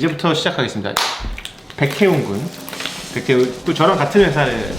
이제부터 시작하겠습니다. 백혜웅 군. 백혜웅 또 저랑 같은 회사를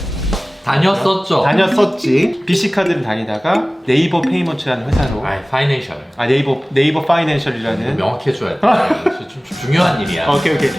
다녔었죠. 다녔었지. BC 카드를 다니다가 네이버 페이먼트라는 회사로 아, 파이낸셜. 아 네이버 네이버 파이낸셜이라는 명확히 해줘야 돼. 좀, 좀 중요한 일이야. 오케이 오케이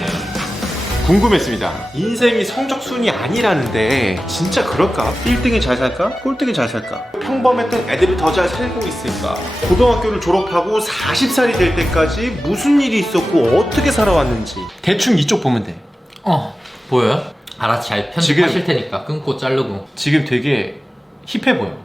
궁금했습니다. 인생이 성적 순이 아니라는데 진짜 그럴까? 1등이 잘 살까? 꼴등이 잘 살까? 평범했던 애들이 더 잘 살고 있을까? 고등학교를 졸업하고 40살이 될 때까지 무슨 일이 있었고 어떻게 살아왔는지 대충 이쪽 보면 돼. 어, 보여요? 알아서 잘 지금- 편집하실 테니까 끊고 자르고. 지금 되게 힙해 보여.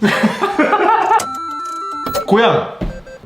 고향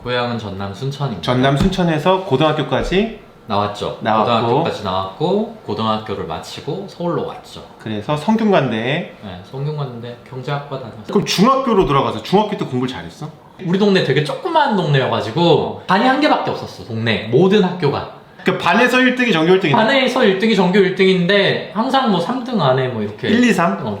고향은 전남 순천입니다. 전남 순천에서 고등학교까지 나왔죠. 나왔고. 고등학교까지 나왔고 고등학교를 마치고 서울로 왔죠. 그래서 성균관대에 네, 성균 갔는데 경제학과 다녔어요. 그럼 중학교로 들어가서 중학교 때 공부를 잘했어? 우리 동네 되게 조그만 동네여가지고 반이 한 개밖에 없었어. 동네 모든 학교가. 그 반에서 1등이 전교 1등이 반에서 1등이 전교 1등인데 항상 뭐 3등 안에 뭐 이렇게 1, 2, 3? 어,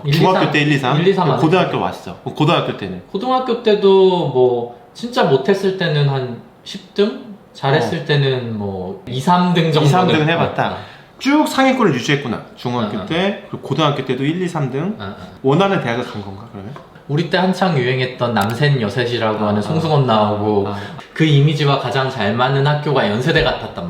1, 2, 중학교 3. 때 1, 2, 3? 1, 2, 3 고등학교 왔어. 그럼 고등학교 때는? 고등학교 때도 뭐 진짜 못했을 때는 한 10등? 잘했을 때는 뭐 2, 3등 정도 2, 3등은 해봤다. 쭉 상위권을 유지했구나. 중학교 어, 어. 때, 그리고 고등학교 때도 1, 2, 3등. 어, 어. 원하는 대학을 간 건가, 그러면? 우리 때 한창 유행했던 남센 여셋이라고 하는 송승헌 나오고 아, 그 이미지와 가장 잘 맞는 학교가 연세대 같았단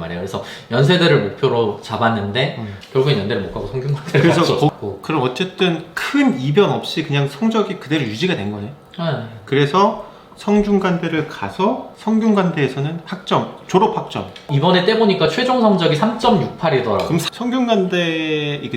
말이에요. 그래서 연세대를 목표로 잡았는데 음. 결국엔 연대를 못 가고 성균관대를 그래서 갔었고 거- 그럼 어쨌든 큰 이변 없이 그냥 성적이 그대로 유지가 된 거네. 네. 그래서 성균관대를 가서 성균관대에서는 학점, 졸업 학점. 이번에 떼보니까 최종 성적이 3.68이더라고요. 그럼 성균관대에서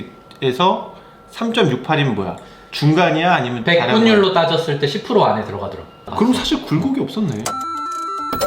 3.68이면 뭐야? 중간이야? 아니면? 100분율로 따졌을 때 10% 안에 들어가더라고요. 그럼 사실 굴곡이 없었네.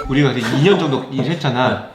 우리가 이제 2년 정도 일했잖아.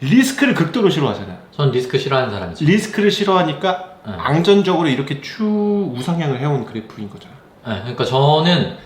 리스크를 극도로 싫어하잖아. 전 리스크 싫어하는 사람이죠. 리스크를 싫어하니까 네. 앙전적으로 이렇게 쭉 우상향을 해온 그래프인 거잖아. 네, 그러니까 저는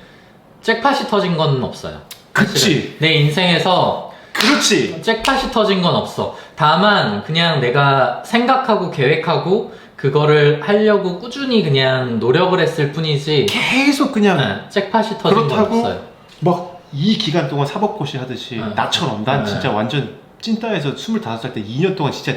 잭팟이 터진 건 없어요. 그치. 내 인생에서 그렇지. 잭팟이 터진 건 없어. 다만 그냥 내가 생각하고 계획하고 그거를 하려고 꾸준히 그냥 노력을 했을 뿐이지 계속 그냥 네, 잭팟이 터진 건 그렇다고 없어요. 막 이 기간 동안 사법고시 하듯이 네. 나처럼 난 네. 진짜 완전 찐따에서 25살 때 2년 동안 진짜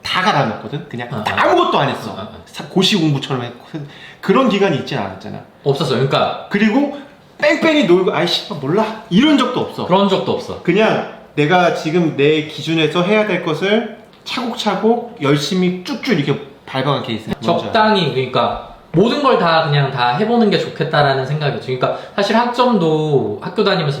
다 갈아놨거든. 그냥 네. 아무것도 안 했어. 네. 사- 고시 공부처럼 했고 그런 기간이 있진 않았잖아. 없었어요. 그러니까 그리고 뺑뺑이 놀고 아이씨 몰라 이런 적도 없어. 그런 적도 없어. 그냥 내가 지금 내 기준에서 해야 될 것을 차곡차곡 열심히 쭉쭉 이렇게 밟아간 케이스. 적당히 그러니까 모든 걸 다 그냥 다 해보는 게 좋겠다라는 생각이었죠. 그러니까 사실 학점도 학교 다니면서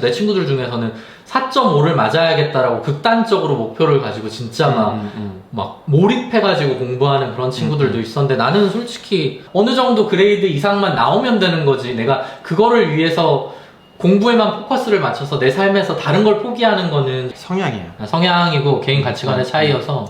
내 친구들 중에서는 4.5를 맞아야겠다라고 극단적으로 목표를 가지고 진짜 막 음, 음. 막 몰입해가지고 공부하는 그런 친구들도 있었는데 나는 솔직히 어느 정도 그레이드 이상만 나오면 되는 거지 내가 그거를 위해서 공부에만 포커스를 맞춰서 내 삶에서 다른 걸 포기하는 거는 성향이야. 성향이고 개인 가치관의 음, 차이여서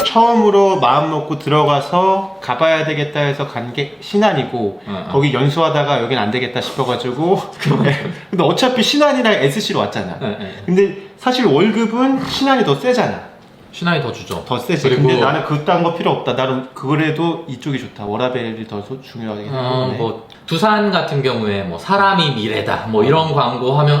처음으로 마음 먹고 들어가서 가봐야 되겠다 해서 간 게 신안이고 어, 어. 거기 연수하다가 여긴 안 되겠다 싶어가지고 근데 어차피 신안이랑 SC로 왔잖아. 네, 네. 근데 사실 월급은 신안이 더 세잖아. 신앙이 더 주죠 더 세지. 그리고- 근데 나는 그딴 거 필요 없다. 나는 그래도 이쪽이 좋다. 워라벨이 더 소- 중요하기 때문에. 어, 뭐 두산 같은 경우에 뭐 사람이 미래다 뭐 이런 광고 하면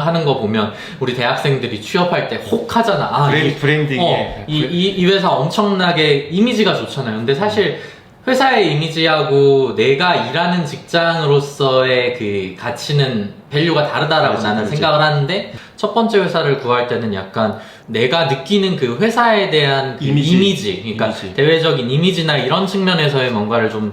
하는 거 보면 우리 대학생들이 취업할 때 혹하잖아. 아, 브랜, 이, 브랜딩에 어, 이, 이, 이 회사 엄청나게 이미지가 좋잖아요. 근데 사실 회사의 이미지하고 내가 일하는 직장으로서의 그 가치는 밸류가 다르다라고 맞아, 나는 그렇지. 생각을 하는데 첫 번째 회사를 구할 때는 약간 내가 느끼는 그 회사에 대한 그 이미지. 이미지, 그러니까 이미지. 대외적인 이미지나 이런 측면에서의 뭔가를 좀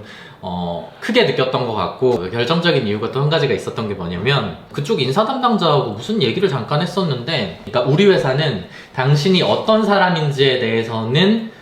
어, 크게 느꼈던 것 같고 결정적인 이유가 또 한 가지가 있었던 게 뭐냐면 그쪽 인사 담당자하고 무슨 얘기를 잠깐 했었는데 그러니까 우리 회사는 당신이 어떤 사람인지에 대해서는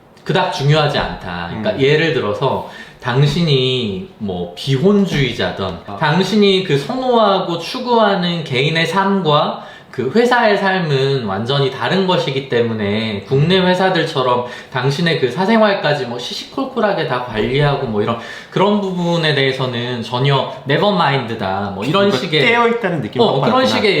그닥 중요하지 않다. 그러니까 음. 예를 들어서 당신이 뭐 비혼주의자든 아. 당신이 그 선호하고 추구하는 개인의 삶과 그 회사의 삶은 완전히 다른 것이기 때문에 국내 회사들처럼 당신의 그 사생활까지 뭐 시시콜콜하게 다 관리하고 뭐 이런 그런 부분에 대해서는 전혀 네버마인드다 뭐 이런 식의 깨어 있다는 느낌. 어, 그런 식의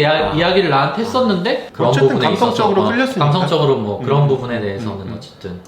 이야, 아. 이야기를 나한테 했었는데 그런 어쨌든 부분에 감성적으로 있어서, 어, 끌렸으니까. 감성적으로 뭐 그런 음, 부분에 음, 대해서는 음, 음. 어쨌든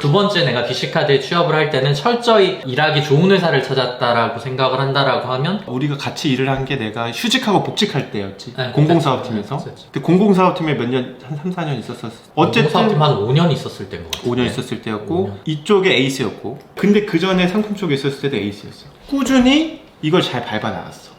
두 번째 내가 BC카드에 취업을 할 때는 철저히 일하기 좋은 회사를 찾았다라고 생각을 한다라고 하면 우리가 같이 일을 한 게 내가 휴직하고 복직할 때였지. 네, 공공사업팀에서. 그랬지. 근데 공공사업팀에 몇 년, 한 3, 4년 있었었어. 어쨌든 어쨌든 한 5년 있었을 때인 것 같아요. 5년 있었을 때였고 5년. 이쪽에 에이스였고 근데 그 전에 상품 쪽에 있었을 때도 에이스였어 꾸준히 이걸 잘 밟아 나갔어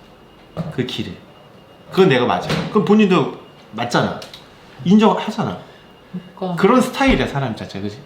그 길을 그건 내가 맞아 그럼 본인도 맞잖아 인정하잖아 그러니까 그런 스타일이야 사람 자체 그지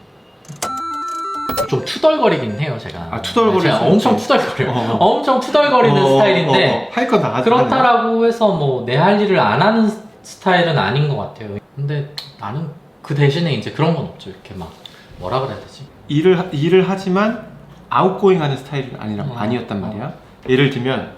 좀 투덜거리긴 해요 제가. 아, 제가 수 엄청. 투덜거려요. 어, 어. 엄청 투덜거리는 스타일인데 할 거 다 그렇다라고 해서 뭐 내 할 일을 안 하는 스타일은 아닌 것 같아요. 근데 나는 그 대신에 이제 그런 건 없죠. 이렇게 막 뭐라 그래야 되지? 일을 하- 일을 하지만 아웃고잉하는 스타일은 아니라 어. 아니었단 말이야 예를 들면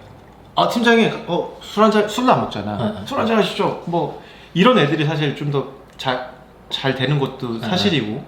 아 팀장이 어 술 한잔 술도 안 먹잖아 어, 어. 술 한잔 하시죠 뭐 이런 애들이 사실 좀 더 잘 잘 되는 것도 사실이고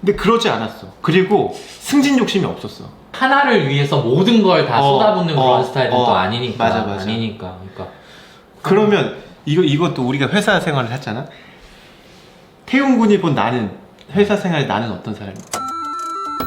근데 그러지 않았어 그리고 승진 욕심이 없었어 하나를 위해서 모든 걸 다 어, 쏟아붓는 어, 그런 스타일은 어. 또 아니니까. 맞아, 맞아. 아니니까. 그러니까 그러면 이거 이것도 우리가 회사 생활을 했잖아 태용 군이 본 나는 회사 생활 나는 어떤 사람이야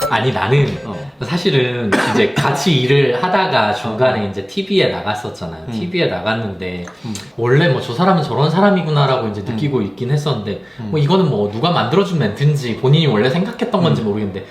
아니 나는 어. 사실은 이제 같이 일을 하다가 중간에 이제 TV에 나갔었잖아요. 음. TV에 나갔는데 음. 원래 뭐 저 사람은 저런 사람이구나라고 이제 느끼고 있긴 했었는데 음. 뭐 이거는 뭐 누가 만들어준 멘트인지 본인이 원래 생각했던 건지 음. 모르겠는데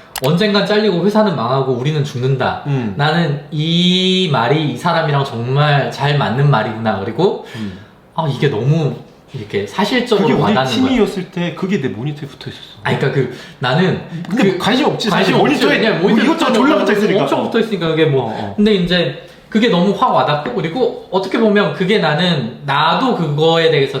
언젠간 잘리고 회사는 망하고 우리는 죽는다. 음. 나는 이 말이 이 사람이랑 정말 잘 맞는 말이구나. 그리고 음. 아 이게 너무 이렇게 사실적으로 우리 와닿는 거야. 팀이었을 때 그게 내 모니터에 붙어 있었어 아니 그러니까 그 나는 근데 그 관심 없지 관심 사실 없지. 모니터에 그냥 뭐 모니터에 이것저것 졸라 붙어 있으니까 엄청 붙어 있으니까 그게 뭐. 어, 어. 근데 이제 그게 너무 확 와닿고 그리고 어떻게 보면 그게 나는 나도 그거에 대해서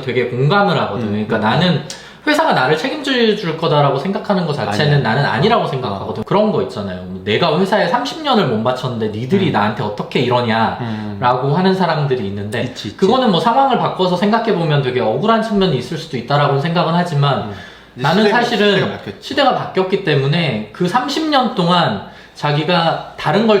되게 공감을 하거든. 음, 그러니까 음. 나는 회사가 나를 책임져 줄 거다라고 생각하는 것 자체는 아니야. 나는 아니라고 생각하거든. 그런 거 있잖아요. 뭐 내가 회사에 30년을 못 바쳤는데 니들이 음. 나한테 어떻게 이러냐. 음. 라고 하는 사람들이 있는데 있지, 있지. 그거는 뭐 상황을 바꿔서 생각해 보면 되게 억울한 측면이 있을 수도 있다라고 생각은 하지만 음. 나는 시대가- 사실은 시대가. 시대가 바뀌었기 때문에 그 30년 동안 자기가 다른 걸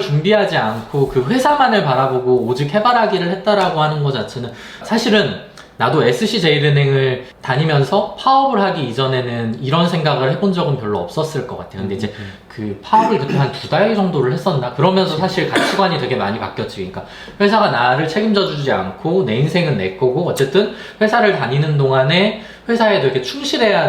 준비하지 않고 그 회사만을 바라보고 오직 해바라기를 했다라고 하는 것 자체는 사실은 나도 SC제일은행을 다니면서 파업을 하기 이전에는 이런 생각을 해본 적은 별로 없었을 것 같아요. 근데 이제 그 파업을 그때 한 두 달 정도를 했었나? 그러면서 사실 가치관이 되게 많이 바뀌었지. 그러니까 회사가 나를 책임져 주지 않고 내 인생은 내 거고 어쨌든 회사를 다니는 동안에 회사에 되게 충실해야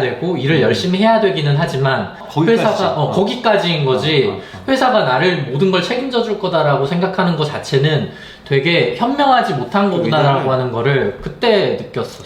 되고 일을 음. 열심히 해야 되기는 하지만. 회사가 어, 어. 거기까지인 거지. 어, 어, 어. 회사가 나를 모든 걸 책임져 줄 거다라고 생각하는 것 자체는 되게 현명하지 못한 거구나라고 하는 거를 그때 느꼈어.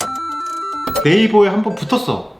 네이버에 한 번 붙었어.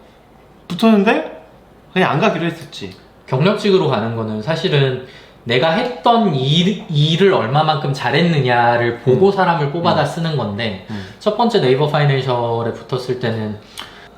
붙었는데 그냥 안 가기로 했었지. 경력직으로 가는 거는 사실은 내가 했던 일, 일을 얼마만큼 잘했느냐를 보고 사람을 뽑아다 쓰는 건데 음. 첫 번째 네이버 파이낸셜에 붙었을 때는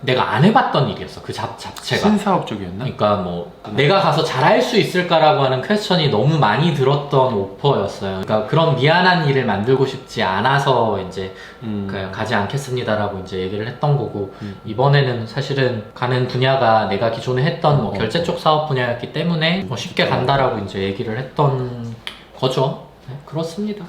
내가 안 해봤던 일이었어 그 잡, 자체가 신사업 쪽이었나? 그러니까 뭐 내가 가서 잘할 수 있을까라고 하는 퀘스천이 너무 많이 들었던 오퍼였어요 그러니까 그런 미안한 일을 만들고 싶지 않아서 이제 음. 그 가지 않겠습니다라고 이제 얘기를 했던 거고 음. 이번에는 사실은 가는 분야가 내가 기존에 했던 뭐 어. 결제 쪽 사업 분야였기 때문에 뭐 쉽게 간다라고 이제 얘기를 했던 거죠. 네, 그렇습니다.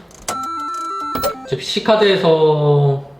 이제 BC카드에서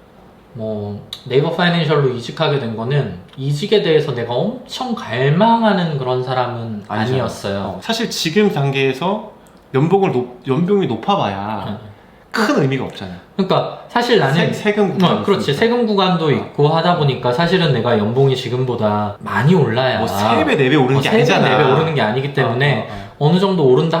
뭐 네이버 파이낸셜로 이직하게 된 거는 이직에 대해서 내가 엄청 갈망하는 그런 사람은. 아니었어요. 어, 사실 지금 단계에서 연봉을 높, 연봉이 높아봐야 네. 큰 의미가 없잖아 그러니까 사실 나는 세, 세금 구간 어, 그렇지 있으니까. 세금 구간도 어. 있고 하다 보니까 사실은 내가 연봉이 지금보다 많이 올라야 뭐 3배 4배 오르는 어, 게 아니잖아 네배 오르는 게 아니기 때문에 어, 어, 어. 어느 정도 오른다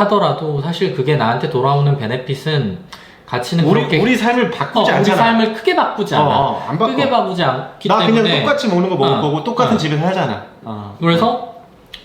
하더라도 사실 그게 나한테 돌아오는 베네핏은 가치는 우리, 그렇게 우리 삶을 어, 바꾸지 우리 않잖아 삶을 크게 바꾸지 않아. 어, 어, 안 바꿔 크게 바꾸지 않기 나 때문에 그냥 똑같이 먹는 거 먹을 어. 거고 똑같은 어. 집에서 살잖아 어. 그래서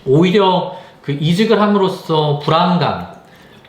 오히려 그 이직을 함으로써 불안감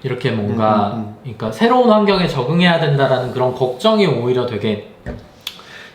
이렇게 뭔가 음, 음, 그러니까 새로운 환경에 적응해야 된다라는 그런 걱정이 오히려 되게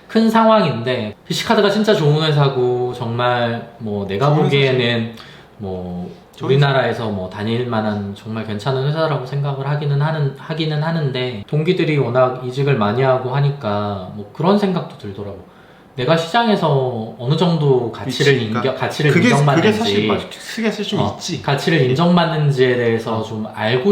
큰 상황인데 비시카드가 진짜 좋은 회사고 정말 뭐 내가 보기에는 뭐 좋은 우리나라에서 뭐 다닐 만한 정말 괜찮은 회사라고 생각을 하기는 하는 하기는 하는데 동기들이 워낙 이직을 많이 하고 하니까 뭐 그런 생각도 들더라고. 내가 시장에서 어느 정도 가치를 위치니까. 인정 가치를 그게, 인정받는지 그게 사실 맞- 어, 있지 가치를 인정받는지에 대해서 좀 알고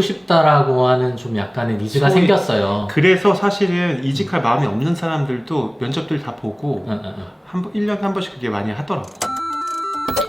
싶다라고 하는 좀 약간의 니즈가 소위- 생겼어요. 그래서 사실은 이직할 마음이 없는 사람들도 면접들 다 보고 응, 응, 응. 한 번, 1년에 한 번씩 그게 많이 하더라고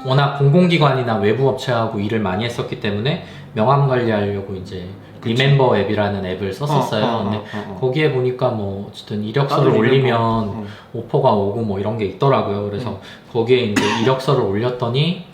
워낙 공공기관이나 외부 업체하고 일을 많이 했었기 때문에 명함 관리하려고 이제. 리멤버 앱이라는 앱을 썼었어요. 어, 어, 어, 근데 어, 어. 거기에 보니까 뭐 어쨌든 이력서를 올리면. 어. 오퍼가 오고 뭐 이런 게 있더라고요. 그래서 음. 거기에 이제 이력서를 올렸더니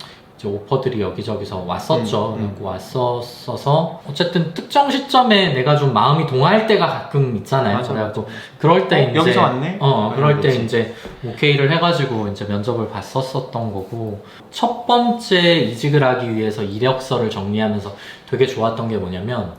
이제 오퍼들이 여기저기서 왔었죠. 음, 음. 왔었어서 어쨌든 특정 시점에 내가 좀 마음이 동할 때가 가끔 있잖아요. 맞아, 그래갖고 그럴 때 어, 이제 여기서 왔네? 어 아, 그럴 때 그렇지. 이제 오케이를 해가지고 이제 면접을 봤었었던 거고 첫 번째 이직을 하기 위해서 이력서를 정리하면서 되게 좋았던 게 뭐냐면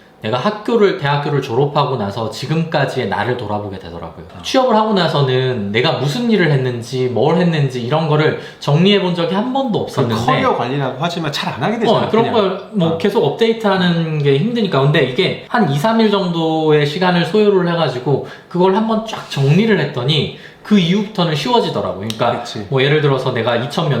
내가 학교를 대학교를 졸업하고 나서 지금까지의 나를 돌아보게 되더라고요. 취업을 하고 나서는 내가 무슨 일을 했는지 뭘 했는지 이런 거를 정리해 본 적이 한 번도 그 없었는데 커리어 관리라고 하지만 잘 안 하게 되잖아. 어, 그런 그냥. 걸뭐 어. 계속 업데이트하는 게 힘드니까 근데 이게 한 2, 3일 정도의 시간을 소요를 해가지고 그걸 한번 쫙 정리를 했더니 그 이후부터는 쉬워지더라고요. 그러니까 그렇지. 뭐 예를 들어서 내가 2000 몇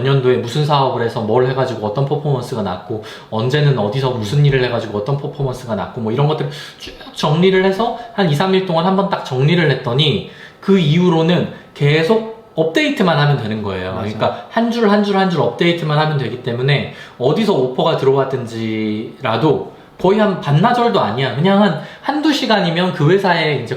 년도에 무슨 사업을 해서 뭘 해가지고 어떤 퍼포먼스가 났고 언제는 어디서 무슨 일을 해가지고 어떤 퍼포먼스가 났고 뭐 이런 것들 쭉 정리를 해서 한 2, 3일 동안 한 번 딱 정리를 했더니 그 이후로는 계속 업데이트만 하면 되는 거예요. 맞아. 그러니까 한 줄 한 줄 한 줄 업데이트만 하면 되기 때문에 어디서 오퍼가 들어왔든지라도 거의 한 반나절도 아니야. 그냥 한 한두 시간이면 그 회사에 이제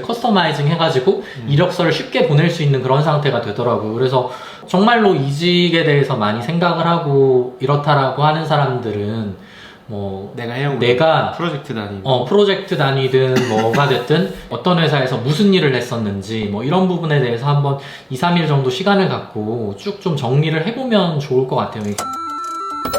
커스터마이징 해가지고 음. 이력서를 쉽게 보낼 수 있는 그런 상태가 되더라고요. 그래서 정말로 이직에 대해서 많이 생각을 하고 이렇다라고 하는 사람들은 뭐 내가 해온 내가 프로젝트 단위. 어, 프로젝트 단위든 뭐가 됐든 어떤 회사에서 무슨 일을 했었는지 뭐 이런 부분에 대해서 한번 2, 3일 정도 시간을 갖고 쭉 좀 정리를 해보면 좋을 것 같아요.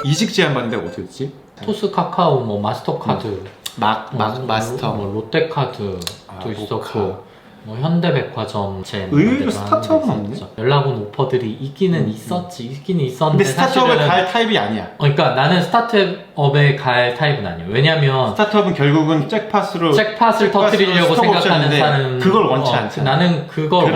이직 제안 받는데 어떻게 됐지? 토스 카카오, 뭐 마스터카드, 막, 막 뭐, 마스터. 뭐 롯데카드도 아, 있었고. 뭐 현대백화점 제 의외로 스타트업은 없네. 연락 온 오퍼들이 있기는 음, 음. 있었지 있기는 있었는데 근데 스타트업을 사실은 갈 타입이 아니야. 어, 그러니까 나는 스타트업에 갈 타입은 아니에요. 왜냐면 스타트업은 결국은 잭팟으로 잭팟을 터뜨리려고 생각하는 옵션인데 사람 그걸 원치 어, 않잖아. 나는 그걸 그런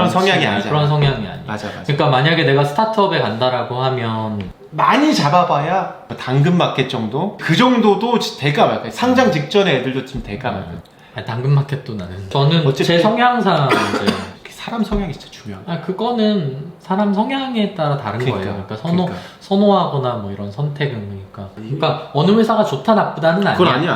원치 성향이 않아. 아니잖아. 그런 성향이 아니야. 맞아 맞아. 그러니까 만약에 내가 스타트업에 간다라고 하면 많이 잡아봐야 당근 마켓 정도? 그 정도도 대가 말까 상장 직전에 애들도 지금 대가 말까 아니, 당근마켓도 나는 저는 어쨌든- 제 성향상 이제 사람 성향이 진짜 중요하다. 아 그거는 사람 성향에 따라 다른 거예요. 그러니까 선호 그러니까. 선호하거나 뭐 이런 선택은 그러니까 그러니까 어느 회사가 좋다 나쁘다는 아니야. 그건 아니야, 그냥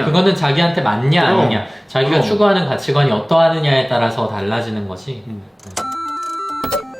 아니야. 그거는 자기한테 맞냐 그럼. 아니냐. 자기가 그럼. 추구하는 가치관이 어떠하느냐에 따라서 달라지는 거지. 음.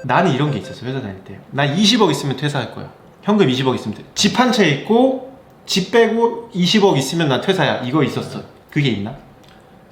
나는 이런 게 있었어 회사 다닐 때. 나 20억 있으면 퇴사할 거야. 현금 20억 있으면 퇴. 집한 채 있고 집 빼고 20억 있으면 나 퇴사야. 이거 있었어. 그게 있나?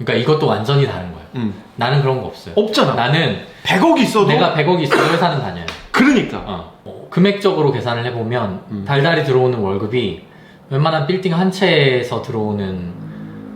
그러니까 이것도 완전히 다른 거야. 음. 나는 그런 거 없어요. 없잖아. 나는 100억 있어도 내가 100억이 있어도 회사는 다녀요. 그러니까. 어. 어, 금액적으로 계산을 해보면 음. 달달이 들어오는 월급이 웬만한 빌딩 한 채에서 들어오는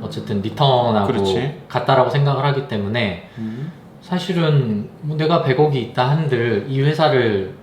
어쨌든 리턴하고 그렇지. 같다라고 생각을 하기 때문에 음. 사실은 뭐 내가 100억이 있다 한들 이 회사를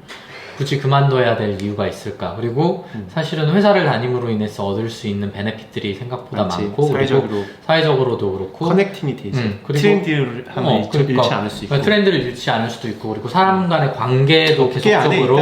굳이 그만둬야 될 이유가 있을까? 그리고 음. 사실은 회사를 다님으로 인해서 얻을 수 있는 베네핏들이 생각보다 맞지. 많고 사회적으로 사회적으로도 그렇고 커넥팅이 돼 있어. 음, 그리고- 트렌드를 하면 어, 잃지, 그러니까. 잃지 않을 수 있고. 그러니까 트렌드를 잃지 않을 수도 있고 그리고 사람 간의 관계도 계속적으로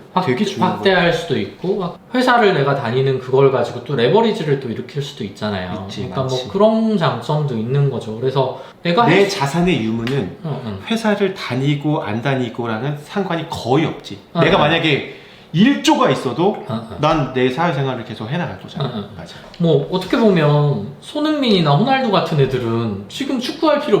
확, 거야. 확대할 수도 있고 막 회사를 내가 다니는 그걸 가지고 또 레버리지를 또 일으킬 수도 있잖아요. 있지, 그러니까 많지. 뭐 그런 장점도 있는 거죠. 그래서 내가 내할 수- 자산의 유무는 응, 응. 회사를 다니고 안 다니고라는 상관이 거의 없지. 어, 내가 어. 만약에 1조가 있어도 어, 어. 난내 사회생활을 계속 해나갈 거잖아. 어, 어. 맞아. 뭐 어떻게 보면 손흥민이나 호날두 같은 애들은 지금 축구할 필요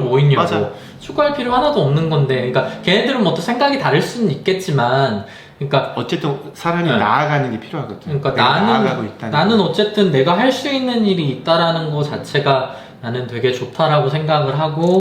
뭐 있냐고 맞아. 축구할 필요 하나도 없는 건데 그러니까 걔네들은 뭐 또 생각이 다를 수는 있겠지만 그러니까 어쨌든 사람이 네. 나아가는 게 필요하거든. 그러니까 내가 나는 나는 거. 어쨌든 내가 할 수 있는 일이 있다라는 거 자체가 나는 되게 좋다라고 생각을 하고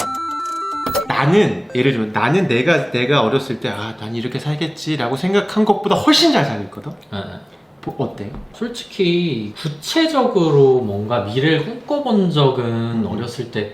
나는 예를 들면 나는 내가 내가 어렸을 때 아 난 이렇게 살겠지라고 생각한 것보다 훨씬 잘 살겠거든. 어, 어. 뭐, 어때? 솔직히 구체적으로 뭔가 미래를 꿈꿔본 적은 음. 어렸을 때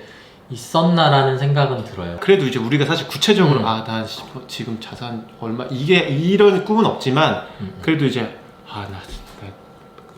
있었나라는 생각은 들어요. 그래도 이제 우리가 사실 구체적으로 음. 아나 지금 자산 얼마 이게 이런 꿈은 없지만 음. 그래도 이제 아나 나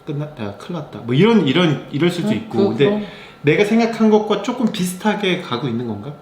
끝났다 나 큰일 났다 뭐 이런 이런 이럴 수도 그- 있고 그- 근데 내가 생각한 것과 조금 비슷하게 가고 있는 건가?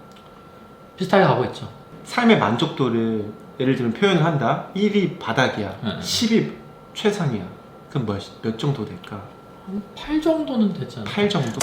비슷하게 가고 있죠. 삶의 만족도를 예를 들면 표현을 한다 1이 바닥이야 응. 10이 최상이야 그럼 몇, 몇 정도 될까? 한8 정도는 되지 않나? 8 정도?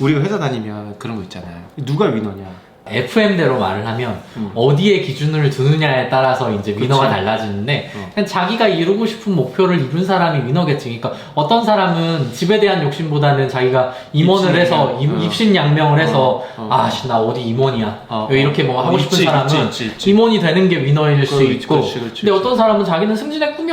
우리가 회사 다니면 그런 거 있잖아요 누가 위너냐 FM대로 말을 하면 음. 어디에 기준을 두느냐에 따라서 이제 위너가 그치. 달라지는데 어. 그냥 자기가 이루고 싶은 목표를 이룬 사람이 위너겠지. 그러니까 어떤 사람은 집에 대한 욕심보다는 자기가 임원을 입신양명. 해서 입- 어. 입신양명을 해서 어, 어. 아씨 나 어디 임원이야. 어, 이렇게 뭐 어, 하고 싶은 있지, 사람은 있지, 있지, 있지. 임원이 되는 게 위너일 수 그렇지, 있고 그렇지, 그렇지, 근데. 어떤 사람은 자기는 승진의 꿈이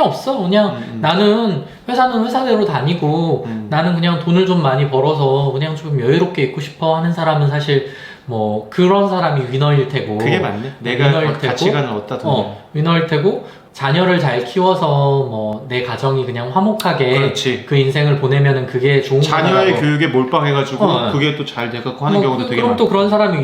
없어 그냥 음, 음. 나는 회사는 회사대로 다니고 음. 나는 그냥 돈을 좀 많이 벌어서 그냥 좀 여유롭게 있고 싶어 하는 사람은 사실 뭐 그런 사람이 위너일 테고 그게 맞네. 내가 위너일 테고 가치관을 얻다 두냐. 어, 위너일 테고 자녀를 잘 키워서 뭐 내 가정이 그냥 화목하게 그렇지. 그 인생을 보내면은 그게 좋은 자녀의 거라고. 교육에 몰빵해가지고 어, 네. 그게 또 잘 돼갖고 하는 뭐, 경우도 그- 되게 그럼 많고. 또 그런 사람이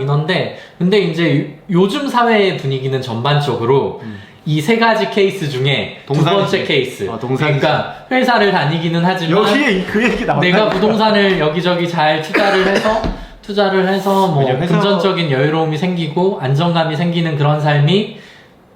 위너인데 근데 이제 요- 요즘 사회의 분위기는 전반적으로 음. 이 세 가지 케이스 중에 두 동산이지. 번째 케이스 아, 동산이지. 그러니까 회사를 다니기는 하지만 여기에 그 얘기 나왔다. 내가 부동산을 여기저기 잘 투자를 해서 투자를 해서 뭐 왜냐면 회사- 금전적인 여유로움이 생기고 안정감이 생기는 그런 삶이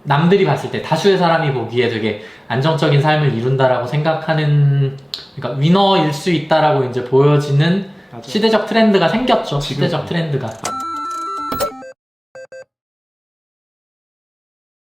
남들이 봤을 때 다수의 사람이 보기에 되게 안정적인 삶을 이룬다라고 생각하는 그러니까 위너일 수 있다라고 이제 보여지는 맞아. 시대적 트렌드가 생겼죠. 지금. 시대적 트렌드가.